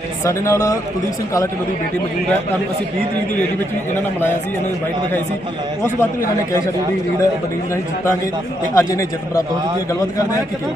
Thanks. ਸਾਡੇ ਨਾਲ ਕੁਲਦੀਪ ਸਿੰਘ ਕਾਲਾ ਢਿੱਲੋਂ ਦੀ ਬੇਟੀ ਮੌਜੂਦ ਹੈ। ਅਸੀਂ 20 ਤਰੀਕ ਦੀ ਰੈਲੀ ਵਿੱਚ ਵੀ ਇਹਨਾਂ ਨਾਲ ਮਿਲਾਇਆ ਸੀ, ਇਹਨਾਂ ਦੀ ਬਾਈਟ ਦਿਖਾਈ ਸੀ। ਉਸ ਵਕਤ ਵੀ ਇਹਨਾਂ ਨੇ ਕਿਹਾ ਸਾਡੀ ਜਿਹੜੀ ਰੀਡ ਬੜੀ ਰੀਡ ਜਿੱਤਾਂਗੇ ਤੇ ਅੱਜ ਇਹਨੇ ਜਿੱਤ ਪ੍ਰਾਪਤ ਹੋ ਚੁੱਕੀ ਹੈ। ਗੱਲਬਾਤ ਕਰਦੇ ਹਾਂ ਕਿ ਕਿਉਂ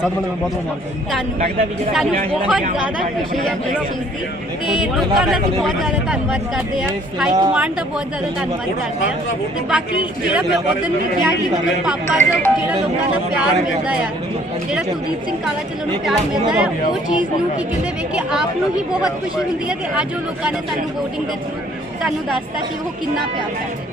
ਸਭ ਤੋਂ ਬਹੁਤ ਬਹੁਤ ਮੁਬਾਰਕਾਂ ਸਾਨੂੰ ਬਹੁਤ ਜ਼ਿਆਦਾ ਖੁਸ਼ੀ ਹੈ ਇਸ ਚੀਜ਼ ਦੀ ਤੇ ਲੋਕਾਂ ਦਾ ਅਸੀਂ ਬਹੁਤ ਜ਼ਿਆਦਾ ਧੰਨਵਾਦ ਕਰਦੇ ਆ ਹਾਈ ਕਮਾਂਡ ਦਾ ਬਹੁਤ ਜ਼ਿਆਦਾ ਧੰਨਵਾਦ ਕਰਦੇ ਆ ਤੇ ਬਾਕੀ ਜਿਹੜਾ ਮੈਂ ਉਦੋਂ ਵੀ ਕਿਹਾ ਕਿ ਮਤਲਬ ਪਾਪਾ ਦਾ, ਜਿਹੜਾ ਲੋਕਾਂ ਦਾ ਪਿਆਰ ਮਿਲਦਾ ਆ, ਜਿਹੜਾ ਕੁਲਦੀਪ ਸਿੰਘ ਕਾਲਾ ਚੱਲਣ ਨੂੰ ਪਿਆਰ ਮਿਲਦਾ ਆ, ਉਹ ਚੀਜ਼ ਨੂੰ ਕੀ ਕਹਿੰਦੇ ਵੇਖ ਕੇ ਆਪ ਨੂੰ ਹੀ ਬਹੁਤ ਖੁਸ਼ੀ ਹੁੰਦੀ ਹੈ ਤੇ ਅੱਜ ਉਹ ਲੋਕਾਂ ਨੇ ਸਾਨੂੰ VOTING ਦੇ ਥਰੂ ਸਾਨੂੰ ਦੱਸਤਾ ਕਿ ਉਹ ਕਿੰਨਾ ਪਿਆਰ ਕਰਦੇ ਨੇ।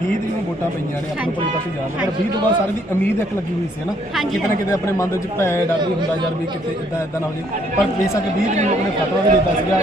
20 ਤਰੀਕ ਨੂੰ ਵੋਟਾਂ ਪਈਆਂ ਨੇ ਆਪਣੇ। ਕੋਲ ਪਾਸੇ ਜਾ ਪਰ 20 ਤੋਂ ਬਾਅਦ ਸਾਰੇ ਦੀ ਉਮੀਦ ਇੱਕ ਲੱਗੀ ਹੋਈ ਸੀ ਨਾ? ਹਾਂਜੀ, ਕਿਤੇ ਨਾ ਕਿਤੇ ਆਪਣੇ ਮਨ ਦੇ ਵਿੱਚ ਭੈ ਡਰ ਵੀ ਹੁੰਦਾ ਯਾਰ ਵੀ ਕਿਤੇ ਇਦਾਂ ਇਦਾਂ ਨਾ ਹੋ ਜੇ। ਪਰ ਬੇਸ਼ੱਕ 20 ਤਰੀਕ ਨੂੰ ਆਪਣੇ ਫਤਵਾ ਵੀ ਦਿੱਤਾ ਸੀਗਾ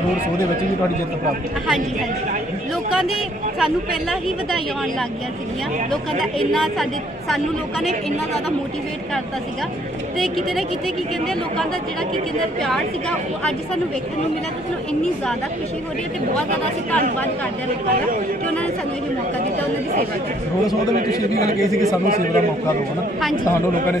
ਰੋਡ ਸ਼ੋਅ ਦੇ ਵਿੱਚ ਵੀ ਤੁਹਾਡੀ ਜਿੱਤ ਪ੍ਰਾਪਤ ਹਾਂਜੀ ਹਾਂਜੀ। ਲੋਕਾਂ ਦੇ ਸਾਨੂੰ ਪਹਿਲਾਂ ਹੀ ਵਧਾਈਆਂ ਆਉਣ ਲੱਗ ਗਈਆਂ ਸੀਗੀਆਂ। ਲੋਕਾਂ ਦਾ ਇੰਨਾ ਸਾਡੇ ਸਾਨੂੰ ਲੋਕਾਂ ਨੇ ਇੰਨਾ ਜ਼ਿਆਦਾ ਮੋਟੀਵੇਟ ਕਰਤਾ ਸੀਗਾ ਤੇ ਕਿਤੇ ਨਾ ਕਿਤੇ ਕੀ ਕਹਿੰਦੇ ਲੋਕਾਂ ਦਾ ਜਿਹੜਾ ਕੀ ਕਹਿੰਦੇ ਪਿਆਰ ਸੀਗਾ ਉਹ ਅੱਜ ਸਾਨੂੰ ਵੇਖਣ ਨੂੰ ਮਿਲਿਆ ਤੇ ਸਾਨੂੰ ਇੰਨੀ ਜ਼ਿਆਦਾ ਖੁਸ਼ੀ ਹੋ ਰਹੀ ਹੈ ਤੇ ਬਹੁਤ ਜ਼ਿਆਦਾ ਅਸੀਂ ਧੰਨਵਾਦ ਕਰਦੇ ਹਾਂ ਲੋਕਾਂ ਦਾ ਕਿ ਉਹਨਾਂ ਨੇ ਸਾਨੂੰ ਇਹ ਮੌਕਾ ਦਿੱਤਾ ਉਹਨਾਂ ਦੀ ਸੇਵਾ ਕਰਨ ਦਾ। ਰੋਡ ਸ਼ੋਅ ਦੇ ਵਿੱਚ ਤੁਸੀਂ ਇਹ ਵੀ ਗੱਲ ਕਹੀ ਸੀ ਕਿ ਸਾਨੂੰ ਸੇਵਾ ਦਾ ਮੌਕਾ ਦਿਓ ਹਨਾ? ਹਾਂਜੀ। ਤੁਹਾਨੂੰ ਲੋਕਾਂ ਨੇ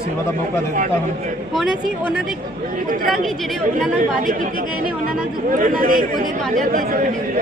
ਸੇਵਾ ਦਾ ਮੌਕਾ ਦੇ ਦਿੱਤਾ ਹੁਣ ਹੁਣ ਅਸੀਂ ਉਹਨਾਂ ਦੇ ਉਤਰਾਂਗੇ ਜਿਹੜੇ ਉਹਨਾਂ ਨਾਲ ਵਾਅਦੇ ਕੀਤੇ ਗਏ ਨੇ ਉਹਨਾਂ ਨਾਲ ਜ਼ਰੂਰ ਉਹਨਾਂ ਦੇ ਉਹਦੇ ਵਾਅਦਿਆਂ ਤੇ ਅਸੀਂ ਉਤਰਾਂਗੇ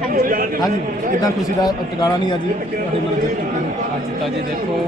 ਹਾਂਜੀ। ਹਾਂਜੀ ਕਿਦਾਂ ਖੁਸ਼ੀ ਦਾ ਟਿਕਾਣਾ ਨਹੀਂ ਅੱਜ ਤੁਹਾਡੇ ਨਾਲ ਜਿੱਤ ਕੀਤੀ? ਨੇ ਅੱਜ ਤਾਂ ਜੀ ਦੇਖੋ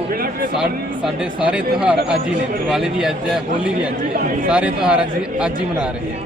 ਸਾਡੇ ਸਾਰੇ ਤਿਉਹਾਰ ਅੱਜ ਹੀ ਨੇ ਦੀਵਾਲੀ ਵੀ ਅੱਜ ਹੈ ਹੋਲੀ ਵੀ ਅੱਜ ਹੀ। ਸਾਰੇ ਤਿਉਹਾਰ ਅਸੀਂ ਅੱਜ ਹੀ ਮਨਾ ਰਹੇ ਹਾਂ।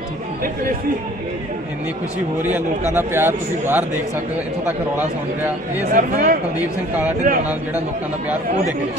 ਇੰਨੀ ਖੁਸ਼ੀ ਹੋ ਰਹੀ ਹੈ ਲੋਕਾਂ ਦਾ ਪਿਆਰ ਤੁਸੀਂ ਬਾਹਰ ਦੇਖ ਸਕਦੇ ਹੋ ਇੱਥੋਂ ਤੱਕ ਰੌਲਾ ਸੁਣ ਰਿਹਾ। ਇਹ ਸਿਰਫ ਕੁਲਦੀਪ ਸਿੰਘ ਕਾਲਾ ਢਿੱਲੋਂ ਨਾਲ ਜਿਹੜਾ ਲੋਕਾਂ ਦਾ ਪਿਆਰ ਉਹ ਦੇਖ ਰਿਹਾ।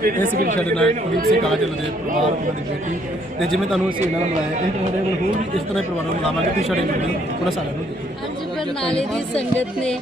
ਇਸ ਵਿੱਚ ਸਾਡੇ ਨਾਲ ਕੁਲਦੀਪ ਸਿੰਘ ਕਾਲਾ ਢਿੱਲੋਂ ਦੇ ਪਰਿਵਾਰ ਉਹਨਾਂ ਦੀ ਬੇਟੀ। ਤੇ ਜਿਵੇਂ ਤੁਹਾਨੂੰ ਅਸੀਂ ਇਹਨਾਂ ਨਾਲ ਮਿਲਾਇਆ ਇਹ ਤੁਹਾਡੇ ਕੋਲ ਹੋਰ ਵੀ ਇਸ ਤਰ੍ਹਾਂ ਦੇ ਪਰਿਵਾਰਾਂ ਨੂੰ ਮਿਲਾਵਾਂਗੇ ਤੁਸੀਂ ਸਾਡੇ ਨਾਲ ਪੂਰਾ ਸਾਰਿਆਂ ਨੂੰ ਦੇਖੋ। ਅੱਜ ਬਰਨਾਲੇ ਦੀ ਸੰਗਤ ਨੇ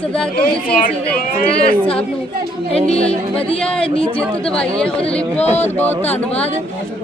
ਸਰਦਾਰ ਕੁਲਦੀਪ ਸਿੰਘ ਢਿੱਲੋਂ ਸਾਹਿਬ ਨੂੰ। ਇੰਨੀ ਵਧੀਆ ਇੰਨੀ ਜਿੱਤ ਦਵਾਈ ਹੈ ਉਹਦੇ ਲਈ ਬਹੁਤ ਬਹੁਤ ਧੰਨਵਾਦ।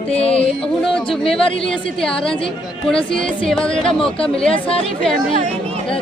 ਤੇ ਹੁਣ ਉਹ ਜ਼ਿੰਮੇਵਾਰੀ ਲਈ ਅਸੀਂ ਤਿਆਰ ਹਾਂ ਜੀ। ਹੁਣ ਅਸੀਂ ਇਹ ਸੇਵਾ ਦਾ ਜਿਹੜਾ ਮੌਕਾ ਮਿਲਿਆ ਸਾਰੀ ਫੈਮਿਲੀ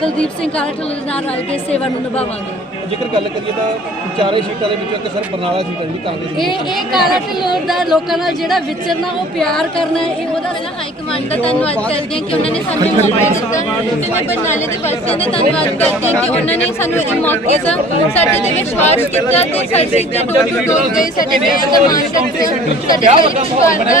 ਕੁਲਦੀਪ ਸਿੰਘ ਕਾਲਾ ਢਿੱਲੋਂ ਦੇ ਨਾਲ ਰਲ ਕੇ ਸੇਵਾ ਨੂੰ ਨਿਭਾਵਾਂਗੇ। ਜੇਕਰ ਗੱਲ ਕਰੀਏ ਤਾਂ ਚਾਰੇ ਸੀਟਾਂ ਦੇ ਵਿੱਚੋਂ ਇੱਕ ਸਿਰਫ ਬਰਨਾਲਾ ਸੀਟ ਹੈ ਜਿਹੜੀ ਕਾਂਗਰਸ ਦੀ ਇਹ ਇਹ ਕਾਲਾ ਢਿੱਲੋਂ ਦਾ ਲੋਕਾਂ ਨਾਲ ਜਿਹੜਾ ਵਿਚਰਨਾ ਉਹ ਪਿਆਰ ਕਰਨਾ ਇਹ ਉਹਦਾ ਹਾਈ ਕਮਾਂਡ ਦਾ ਧੰਨਵਾਦ ਕਰਦੇ ਹਾਂ ਕਿ ਉਹਨਾਂ ਨੇ ਸਾਨੂੰ ਮੌਕਾ ਦਿੱਤਾ। ਤੇ ਮੈਂ ਬਰਨਾਲੇ ਦੇ ਵਾਸੀਆਂ ਦਾ ਧੰਨਵਾਦ ਕਰਦੀ ਹਾਂ ਕਿ ਉਹਨਾਂ ਨੇ ਸਾਨੂੰ ਇਹ ਮੌਕੇ ਦਾ ਸਾਡੇ ਤੇ ਵਿਸ਼ਵਾਸ ਕੀਤਾ ਤੇ ਸਾਡੇ ਤੇ ਡੋਰ ਟੂ ਡੋਰ ਗਏ ਸਾਡੇ ਤੇ ਸਨਮਾਨ ਕਰਦੇ ਸਾਡੇ ਸਾਰੇ ਪਰਿਵਾਰ ਦਾ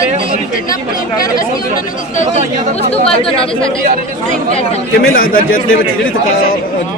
ਤੇ ਜਿੰਨਾ ਪ੍ਰੇਮ ਪਿਆਰ ਅਸੀਂ ਉਹਨਾਂ ਨੂੰ ਦਿੱਤਾ ਸੀ ਉਸ ਤੋਂ ਬਾਅਦ ਉਹਨਾਂ ਨੇ ਸਾਡੇ ਪ੍ਰੇਮ ਪਿਆਰ ਦਿੱਤਾ ਕਿਵੇਂ ਲੱਗਦਾ ਜਿੱਤ ਦੇ ਵਿੱਚ ਜਿਹੜੀ ਥਕਾ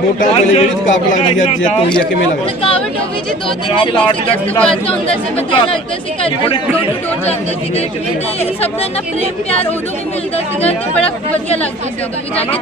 ਵੋਟਾਂ ਵੇਲੇ ਜਿਹੜੀ ਥਕਾਵਟ ਲੱਗਦੀ ਹੈ ਜਿੱਤ ਹੋਈ ਹੈ ਕਿਵੇਂ ਲੱਗਦਾ? ਥਕਾਵਟ ਹੋ ਗਈ ਜੀ ਦੋ ਤਿੰਨ ਦਿਨ ਬਾਅਦ ਤਾਂ ਹੁੰਦਾ ਸੀ ਪਤਾ ਲੱਗਦਾ ਸੀ ਘਰ ਡੋਰ ਟੂ ਡੋਰ ਜਾਂਦੇ ਸੀਗੇ। ਤੇ ਸਭ ਦਾ ਇੰਨਾ ਪ੍ਰੇਮ ਪਿਆਰ ਉਦੋਂ ਵੀ ਮਿਲਦਾ ਸੀਗਾ ਤੇ ਬੜਾ ਵਧੀਆ ਲੱਗਦਾ ਸੀ ਉਦੋਂ ਵੀ ਜਾ ਕੇ।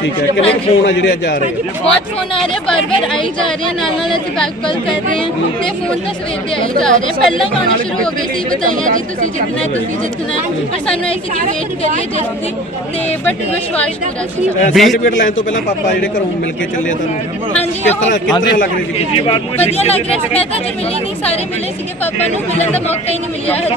ਠੀਕ ਹੈ ਕਿੰਨੇ ਕੁ ਫੋਨ ਆ ਜਿਹੜੇ ਅੱਜ ਆ ਰਹੇ ਬਹੁਤ ਫੋਨ ਆ ਰਹੇ ਬਾਰ ਬਾਰ ਆਈ ਜਾ ਰਹੇ ਆ, ਨਾਲ ਨਾਲ ਅਸੀਂ ਬੈਕ ਕਾਲ ਕਰ ਰਹੇ ਹਾਂ ਤੇ ਫੋਨ ਤਾਂ ਸਵੇਰ ਦੇ ਆਈ ਜਾ ਰਹੇ ਆ। ਪਹਿਲਾਂ ਹੀ ਆਉਣੇ ਸ਼ੁਰੂ ਹੋ ਗਏ ਸੀ ਬਤਾਈਆਂ ਜੀ ਤੁਸੀਂ ਜਿੱਤਣਾ ਹੈ, ਤੁਸੀਂ ਜਿੱਤਣਾ ਹੈ। ਪਰ ਸਾਨੂੰ ਇਹ ਸੀ ਕਿ ਵੇਟ ਕਰੀਏ ਜਿੱਤ ਦੀ ਤੇ ਬਟ ਵਿਸ਼ਵਾਸ ਪੂਰਾ ਸੀ ਸਰਟੀਫਿਕੇਟ ਲੈਣ ਤੋਂ ਪਹਿਲਾਂ ਪਾਪਾ ਜਿਹੜੇ ਘਰੋਂ ਮਿਲ ਕੇ ਚੱਲੇ ਆ ਤੁਹਾਨੂੰ ਹਾਂਜੀ ਕਿਸ ਉਹ- ਤਰ੍ਹਾਂ ਕਿਸ ਤਰ੍ਹਾਂ ਲੱਗ ਰਹੀ ਸੀ ਵਧੀਆ ਲੱਗ ਰਿਹਾ ਸੀ ਮੈਂ ਤਾਂ ਜੇ ਮਿਲੀ ਨਹੀਂ ਸਾਰੇ ਮਿਲੇ ਸੀਗੇ ਪਾਪਾ ਨੂੰ ਮਿਲਣ ਦਾ ਮੌਕਾ ਹੀ ਨਹੀਂ ਮਿਲਿਆ ਹਜੇ।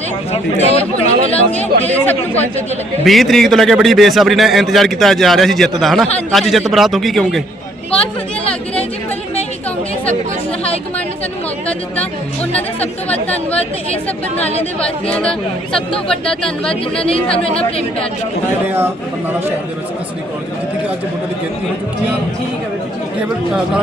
ਤੇ ਹੁਣ ਹੀ ਮਿਲਾਂਗੇ ਤੇ ਸਭ ਨੂੰ ਬਹੁਤ ਵਧੀਆ ਲੱਗਿਆ। 20 ਤਰੀਕ ਤੋਂ ਲੈ ਕੇ ਬੜੀ ਬੇਸਬਰੀ ਨਾਲ ਇੰਤਜ਼ਾਰ ਕੀਤਾ ਜਾ ਰਿਹਾ ਸੀ ਜਿੱਤ ਦਾ ਹਨਾ? ਅੱਜ ਜਿੱਤ ਪ੍ਰਾਪਤ ਹੋ ਗਈ ਕਿਉਂਕਿ ਬਹੁਤ ਵਧੀਆ ਲੱਗ ਰਿਹਾ ਜੀ ਪਰ ਮੈਂ ਹੀ ਕਹੂੰਗੀ ਸਭ ਕੁਝ ਹਾਈ ਕਮਾਂਡ ਨੇ ਸਾਨੂੰ ਮੌਕਾ ਦਿੱਤਾ। ਉਹਨਾਂ ਦਾ ਸਭ ਤੋਂ ਵੱਧ ਧੰਨਵਾਦ ਤੇ ਇਹ ਸਭ ਬਰਨਾਲੇ ਦੇ ਵਾਸੀਆਂ ਦਾ ਸਭ ਤੋਂ ਵੱਡਾ ਧੰਨਵਾਦ ਜਿਨ੍ਹਾਂ ਨੇ ਸਾਨੂੰ ਇੰਨਾ ਪ੍ਰੇਮ ਪਿਆਰ ਦਿੱਤਾ। ਜਿਹੜੇ ਆ ਬਰਨਾਲਾ ਸ਼ਹਿਰ ਦੇ ਵਿੱਚ ਅਸਲੀ ਕਾਲਜ ਜਿੱਥੇ ਕਿ ਅੱਜ ਮੁੰਡੇ ਦੀ ਗਿਣਤੀ ਹੋ ਚੁੱਕੀ ਆ ਠੀਕ ਹੈ ਕੇਵਲ ਕਾਲਾ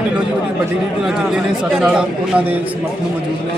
ਢਿੱਲੋਂ ਜੀ ਬੜੀ ਵੱਡੀ ਰੀਤ ਨਾਲ ਜਿੱਤੇ ਨੇ, ਸਾਡੇ ਨਾਲ ਉਹਨਾਂ ਦੇ ਸਮਰਥਨ ਮੌਜੂਦ ਨੇ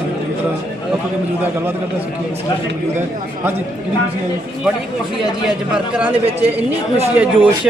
ਲੋਕਾਂ ਦੇ ਮੌਜੂਦ ਹੈ, ਗੱਲਬਾਤ ਕਰਦੇ ਸੁਖੀ ਸਿੰਘ ਮੌਜੂਦ ਹੈ। ਹਾਂਜੀ, ਕਿੰਨੀ ਖੁਸ਼ੀ ਹੈ ਜੀ? ਬੜੀ ਖੁਸ਼ੀ ਹੈ ਜੀ, ਅੱਜ ਵਰਕਰਾਂ ਦੇ ਵਿੱਚ ਇੰਨੀ ਖੁਸ਼ੀ ਹੈ, ਜੋਸ਼,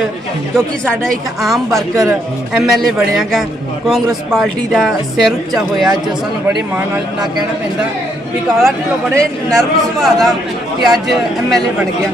ਕਿਉਂਕਿ ਸਾਡਾ ਇੱਕ ਆਮ ਵਰਕਰ ਐਮਐਲਏ ਬਣਿਆਗਾ। ਕਾਂਗਰਸ ਪਾਰਟੀ ਦਾ ਸਿਰ ਉੱਚਾ ਹੋਇਆ, ਅੱਜ ਸਾਨੂੰ ਬੜੇ ਮਾਣ ਨਾਲ ਨਾ ਕਹਿਣਾ ਪੈਂਦਾ ਵੀ ਕਾਲਾ ਢਿੱਲੋਂ ਬੜੇ ਨਰਮ ਸੁਭਾਅ ਦਾ ਕਿ ਅੱਜ ਐਮਐਲਏ ਬਣ ਗਿਆ।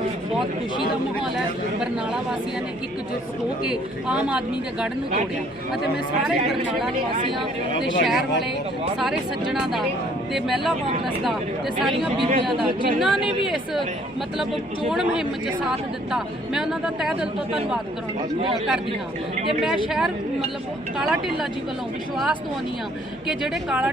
ਬਹੁਤ ਖੁਸ਼ੀ ਦਾ ਮਾਹੌਲ ਹੈ। ਬਰਨਾਲਾ ਵਾਸੀਆਂ ਨੇ ਇਕਜੁੱਟ ਹੋ ਕੇ ਆਮ ਆਦਮੀ ਦੇ ਗੜ ਨੂੰ ਤੋੜਿਆ। ਅਤੇ ਮੈਂ ਸਾਰੇ ਬਰਨਾਲਾ ਵਾਸੀਆਂ ਤੇ ਸ਼ਹਿਰ ਵਾਲੇ ਸਾਰੇ ਸੱਜਣਾ ਦਾ ਤੇ ਮਹਿਲਾ ਕਾਂਗਰਸ ਦਾ ਤੇ ਸਾਰੀਆਂ ਬੀਬੀਆਂ ਦਾ ਜਿਨ੍ਹਾਂ ਨੇ ਵੀ ਇਸ ਮਤਲਬ ਚੋਣ ਮੁਹਿੰਮ 'ਚ ਸਾਥ ਦਿੱਤਾ ਮੈਂ ਉਹਨਾਂ ਦਾ ਤਹਿ ਦਿਲ ਤੋਂ ਧੰਨਵਾਦ ਕਰਾਂਗੀ ਕਰਦੀ ਹਾਂ। ਤੇ ਮੈਂ ਸ਼ਹਿਰ ਮਤਲਬ ਕਾਲਾ ਢਿੱਲਾ ਜੀ ਵੱਲੋਂ ਵਿਸ਼ਵਾਸ ਦਵਾਉਂਦੀ ਹਾਂ ਕਿ ਜਿਹੜੇ ਕਾਲਾ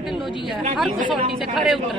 ਢਿੱਲੋ ਜੀ ਹੈ ਹਰ ਕਸੌਟੀ ਤੇ ਖਰੇ ਲੱਗਾ ਦਾ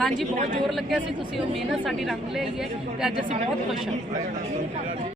ਹਾਂਜੀ ਬਹੁਤ ਜ਼ੋਰ ਲੱਗਿਆ ਸੀ ਤੁਸੀਂ ਉਹ ਮਿਹਨਤ ਸਾਡੀ ਰੰਗ ਲਿਆਈ ਹੈ ਤੇ ਅੱਜ ਅਸੀਂ ਬਹੁਤ ਖੁਸ਼ ਹਾਂ।